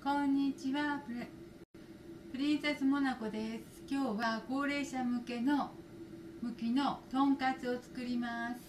こんにちは。ププリンセスモナコです。今日は高齢者向けの向きのとんかつを作ります。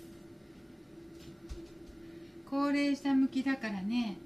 高齢者向きだからね。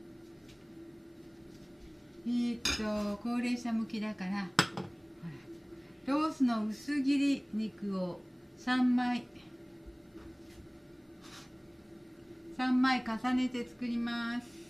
えー、っと高齢者向きだからロースの薄切り肉を3枚3枚重ねて作ります。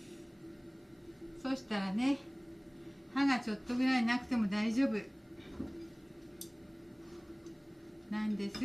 そしたらね歯がちょっとぐらいなくても大丈夫。なんです。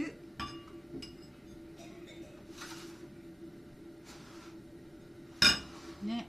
ね。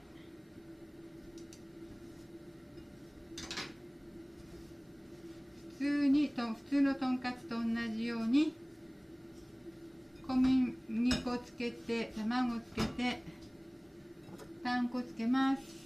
普通にと普通のとんかつと同じように小麦粉つけて卵つけてパン粉つけます。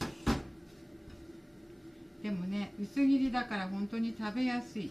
でもね薄切りだから本当に食べやすい。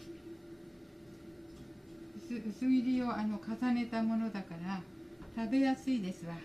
薄切りをあの重ねたものだから食べやすいですわ。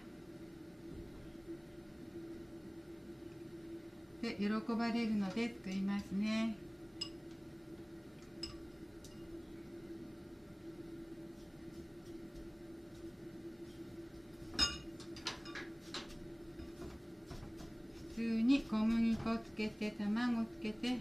で喜ばれるので作りますね普通に小麦粉つけて卵つけて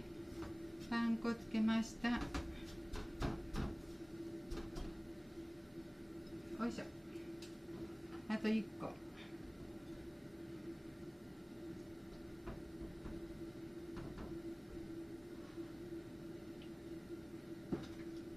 パン粉つけました。よいしょ。あと1個。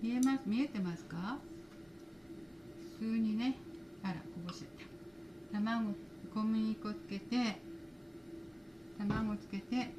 見えます？見えてますか？普通にね。あらこぼしちゃった。卵小麦粉つけて。卵つけて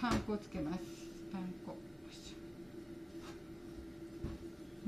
パン粉つけます。パン粉。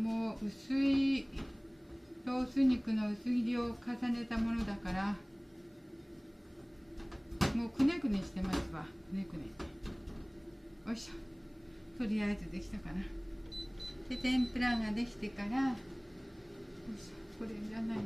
もう薄いロース肉の薄切りを重ねたものだからもうくねくねしてますわ。くねくね。よいしょ。とりあえずできたかな。で天ぷらができてからよいしょ。これいらないの。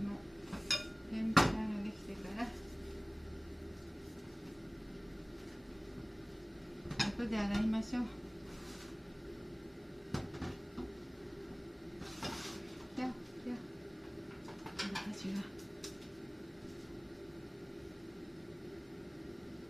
天ぷらができてから。後で洗いましょう。じゃあじゃあ私が。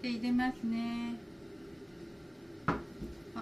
で入れますね。あ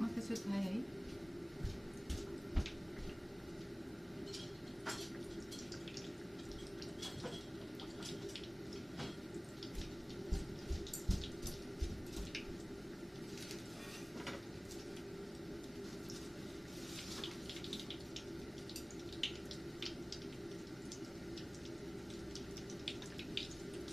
またちょっと早い？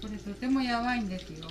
これとてもやばいんですよ。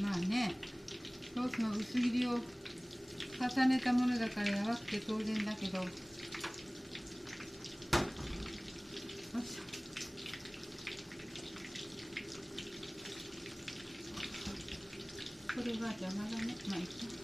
まあねソースの薄切りを重ねたものだからやばくて当然だけど。よいしょ。これは邪魔だね。まあいいか。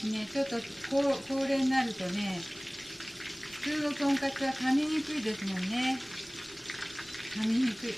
やっぱしねちょっと高高齢になるとね普通のとんかつは噛みにくいですもんね。噛みにくい。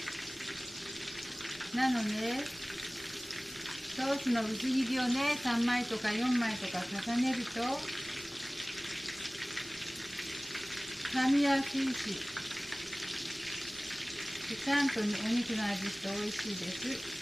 なのでソースの薄切りをね3枚とか4枚とか重ねると噛みやすいしちゃんとお肉の味して美味しいです。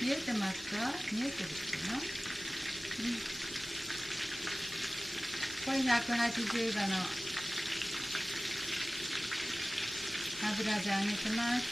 見えてますか？見えてるかな、うん、これ180度の油で揚げてます。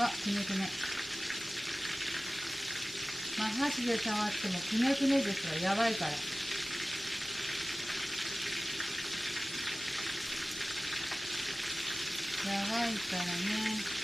あくねくね。まあ箸で触ってもくねくねですわ。やばいから。やばいからね。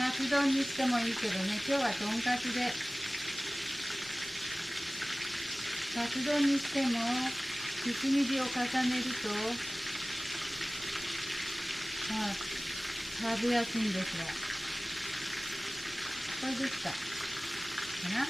カツ丼にしてもいいけどね。今日はとんかつで。カツ丼にしてもくすみ火を重ねるとまあ食べやすいんですがこれできた。かな？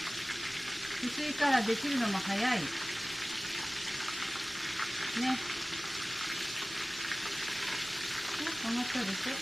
薄いからできるのも早い。ね。お思ったでしょ？ほ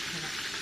ら。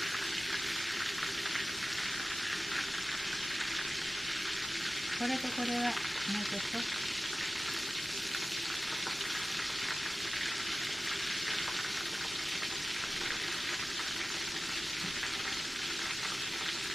これとこれはもうちょっと。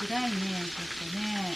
暗いねちょっとね。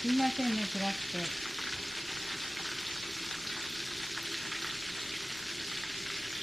すいませんね暗くて。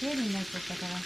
夜になっちゃったから。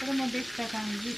これもできた感じ。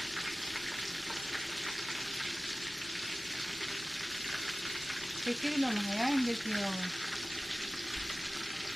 できるのも早いんですよ。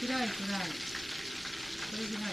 暗い暗い。これぐらい？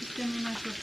行ってみましょうか。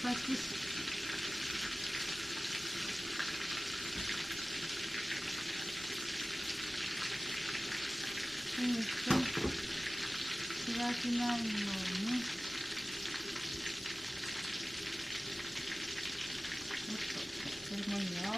パチッうんと暗くないようにもいいよ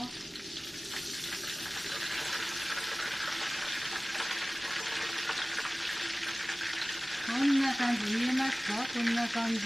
こんな感じ見えますか？こんな感じ。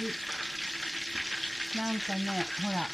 なんかねほら。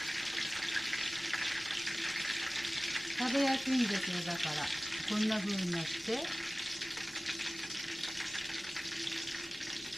食べやすいんですよだから。こんな風になって。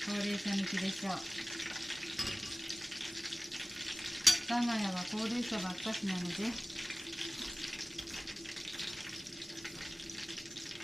高齢者向きでしょ。う我が家は高齢者ばっかしなので。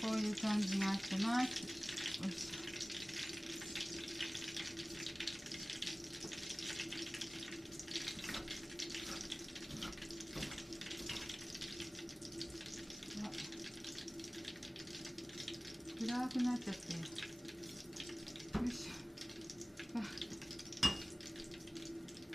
こういう感じになってます。よいしょ暗くなっちゃって。よいしょ。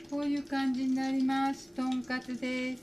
こういう感じになります。とんかつです。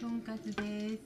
とんかつです。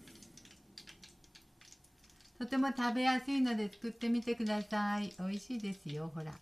とても食べやすいので作ってみてください。美味しいですよほら。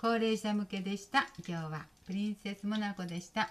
高齢者向けでした。今日はプリンセスモナコでした。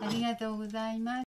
ありがとうございます。